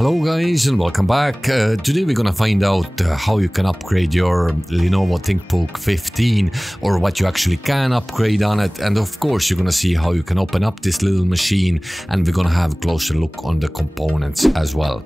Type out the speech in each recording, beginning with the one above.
Hello guys and welcome back. Uh, today we're gonna find out uh, how you can upgrade your Lenovo ThinkBook 15 or what you actually can upgrade on it and of course you're gonna see how you can open up this little machine and we're gonna have a closer look on the components as well.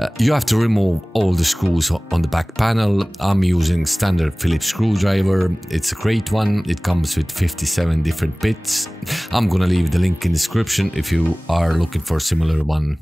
Uh, you have to remove all the screws on the back panel. I'm using standard Phillips screwdriver. It's a great one. It comes with 57 different bits. I'm gonna leave the link in the description if you are looking for a similar one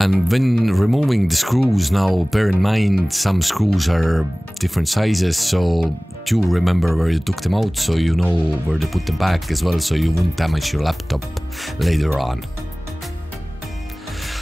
and when removing the screws now, bear in mind some screws are different sizes, so do remember where you took them out so you know where to put them back as well so you won't damage your laptop later on.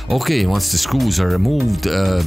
Okay, once the screws are removed, uh,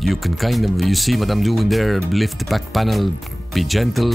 you can kind of, you see what I'm doing there, lift the back panel, be gentle.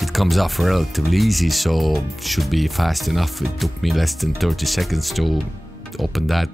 It comes off relatively easy, so should be fast enough. It took me less than 30 seconds to open that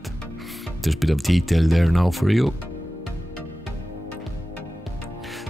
there's a bit of detail there now for you.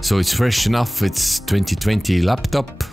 So it's fresh enough, it's 2020 laptop.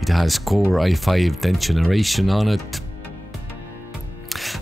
It has Core i5 10th generation on it.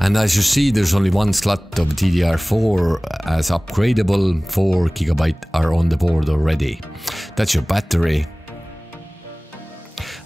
And as you see, there's only one slot of DDR4 as upgradable, 4 gigabyte are on the board already. That's your battery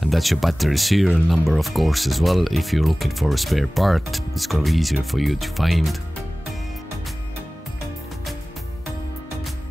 and that's your battery serial number of course as well. If you're looking for a spare part it's gonna be easier for you to find.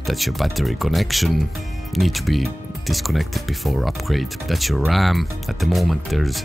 That's your battery connection. Need to be disconnected before upgrade. That's your RAM. At the moment there's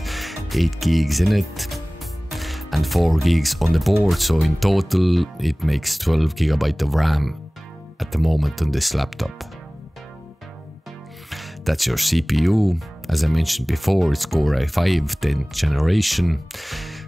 8 gigs in it and 4 gigs on the board. So in total it makes 12 gigabyte of RAM at the moment on this laptop. That's your CPU as I mentioned before, it's Core i5 10th generation.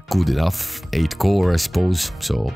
Good enough, 8 core I suppose, so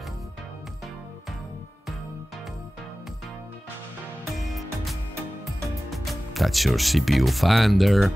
That's your CPU fan there.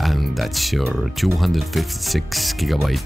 And that's your 256 gigabyte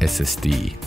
SSD.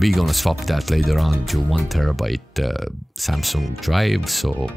We're gonna swap that later on to one terabyte uh, Samsung drive, so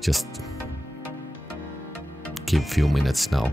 just give a few minutes now.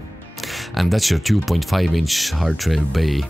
And that's your 2.5 inch hard drive bay.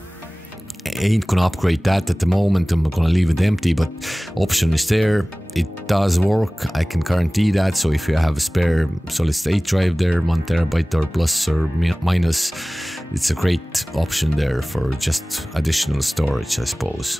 I ain't gonna upgrade that at the moment, I'm gonna leave it empty, but option is there. It does work, I can guarantee that, so if you have a spare solid state drive there, 1 terabyte or plus or minus, it's a great option there for just additional storage, I suppose.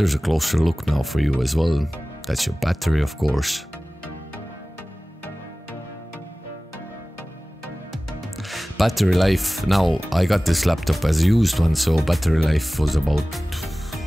There's a closer look now for you as well. That's your battery, of course. Battery life, now I got this laptop as a used one, so battery life was about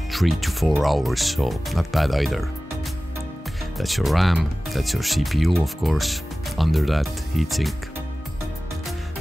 3 to 4 hours, so not bad either. That's your RAM, that's your CPU of course, under that heatsink.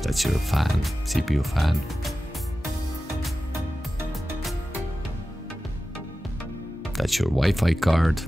That's your fan, CPU fan. That's your Wi-Fi card.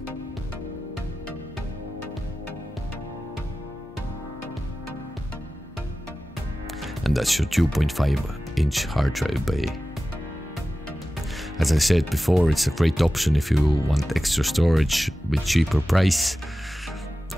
And that's your 2.5 inch hard drive bay. As I said before, it's a great option if you want extra storage with cheaper price.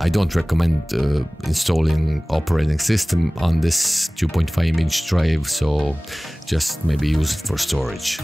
I don't recommend uh, installing operating system on this 2.5 inch drive, so just maybe use it for storage.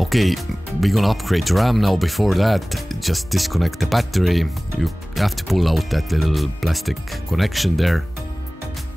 Okay, we're gonna upgrade RAM now. Before that, just disconnect the battery. You have to pull out that little plastic connection there.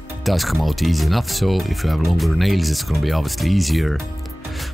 It does come out easy enough, so if you have longer nails, it's gonna be obviously easier.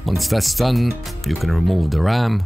Once that's done, you can remove the RAM.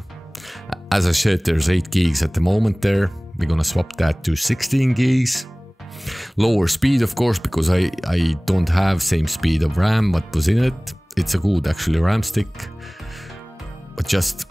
As I said, there's 8 gigs at the moment there. We're gonna swap that to 16 gigs. Lower speed, of course, because I, I don't have same speed of RAM what was in it. It's a good actually RAM stick just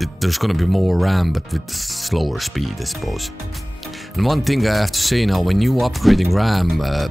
it, there's gonna be more RAM, but with slower speed, I suppose. And one thing I have to say now, when you upgrading RAM, uh,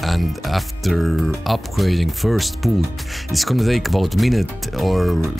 and after upgrading first boot, it's gonna take about a minute or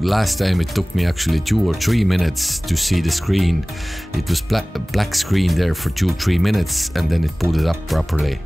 last time it took me actually two or three minutes to see the screen. It was black, black screen there for two, three minutes and then it booted up properly.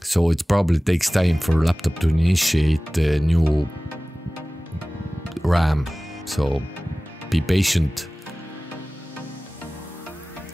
So it probably takes time for laptop to initiate the new RAM. So be patient.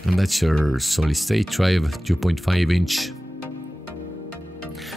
And that's your solid state drive, 2.5 inch.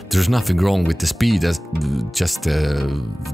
There's nothing wrong with the speed, just uh,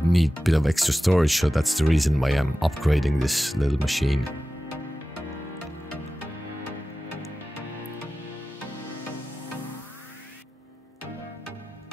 need a bit of extra storage, so that's the reason why I'm upgrading this little machine.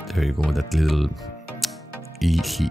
There you go, that little heat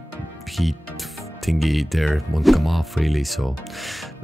thingy there won't come off really, so...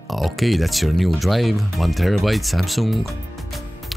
Uh, okay, that's your new drive, 1 terabyte Samsung.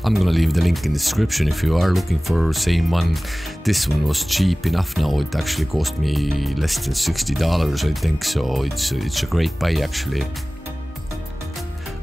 I'm gonna leave the link in the description if you are looking for same one. This one was cheap enough now, it actually cost me less than $60 I think, so it's, it's a great buy actually.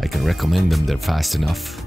I can recommend them, they're fast enough.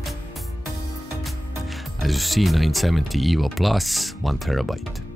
As you see, 970 EVO Plus, 1 terabyte.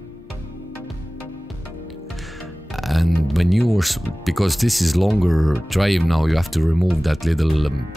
And when you because this is longer drive now you have to remove that little um,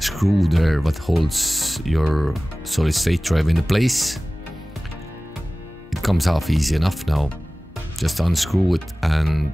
screw there what holds your solid state drive into place. It comes off easy enough now. Just unscrew it and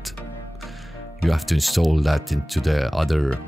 you have to install that into the other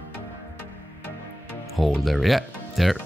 hole there. Yeah there.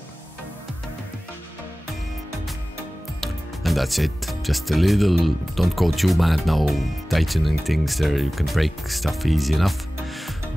And that's it just a little don't go too mad now tightening things there you can break stuff easy enough.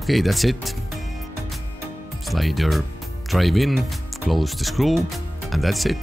Okay that's it. Slide your drive in close the screw and that's it.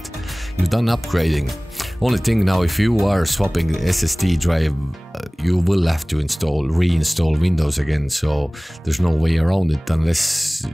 You've done upgrading. Only thing now if you are swapping the ssd drive uh, you will have to install reinstall windows again so there's no way around it unless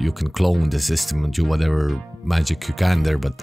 you can clone the system and do whatever magic you can there, but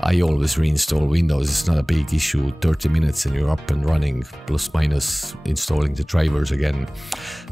I always reinstall Windows. It's not a big issue. 30 minutes and you're up and running, plus minus installing the drivers again.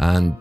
And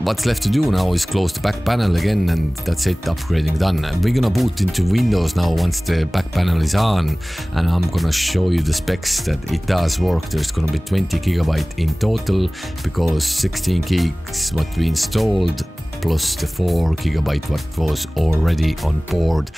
what's left to do now is close the back panel again, and that's it, upgrading done. And we're gonna boot into Windows now once the back panel is on, and I'm gonna show you the specs that it does work. There's gonna be 20 gigabyte in total because 16 gigs what we installed plus the 4 gigabyte what was already on board.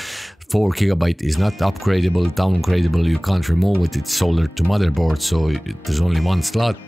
4 gigabyte is not upgradable, downgradable, you can't remove it, it's soldered to motherboard, so there's only one slot.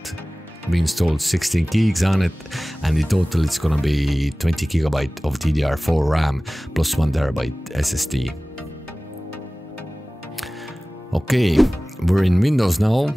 We installed 16 gigs on it, and in total it's gonna be 20 gigabyte of DDR4 RAM plus 1 terabyte SSD. Okay, we're in Windows now.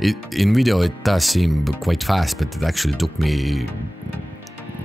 It, in video it does seem quite fast, but it actually took me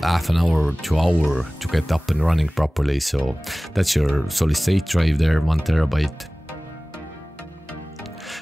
half an hour to hour to get up and running properly. So that's your solid state drive there, one terabyte.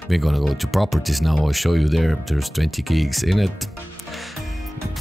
We're gonna go to properties now. I'll show you there. There's 20 gigs in it.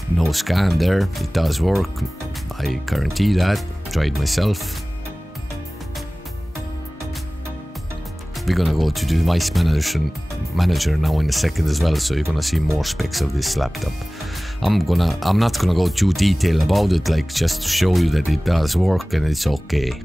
No scan there. It does work. I guarantee that. Tried myself. We're gonna go to the device manager, manager now in a second as well. So you're gonna see more specs of this laptop. I'm gonna I'm not gonna go too detail about it like just to show you that it does work and it's okay.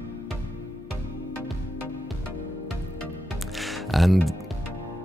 And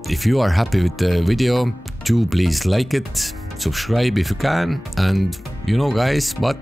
if you are happy with the video, do please like it, subscribe if you can, and you know guys, but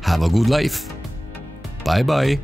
have a good life. Bye bye.